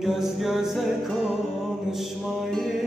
göze konuşmayı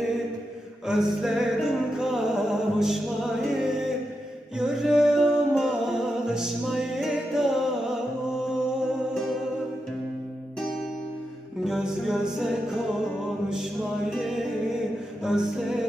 Özledim kavuşmayı Yüreğim alışmayı da Göz göze konuşmayı Özledim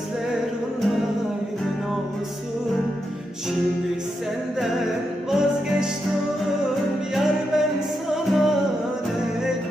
Gözlerin aydın olsun. Şimdi senden vazgeçtim Yar ben sana ne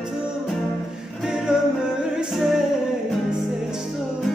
Bir ömür seni seçtim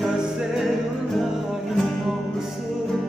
Gözlerin aydın olsun.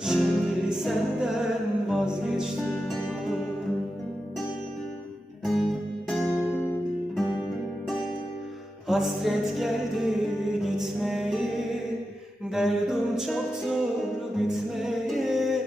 Şimdi senden vazgeçtim. Hasret geldi gitmeyi Derdim çoktur bitmeyi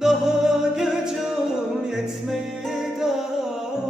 Daha gücüm yetmeyi daha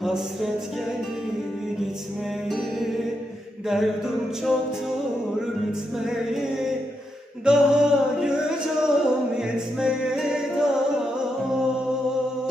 Hasret geldi gitmeyi Derdim çoktur bitmeyi Daha gücüm yetmeyi daha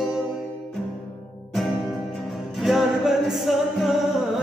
Yar ben sana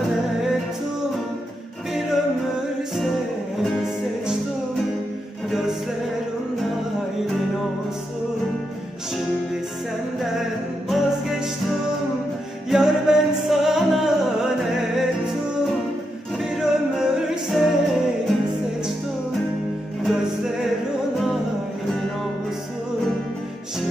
seni seçtim Gözlerin aydın olsun. Şimdi senden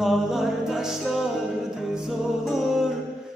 Dağlar taşlar düz olur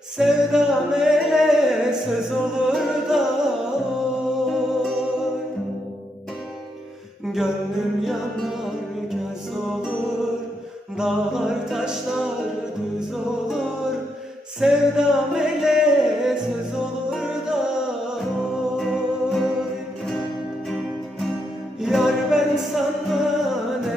Sevdam ele söz olur da. Gönlüm yanar köz olur Dağlar taşlar düz olur Sevdam ele söz olur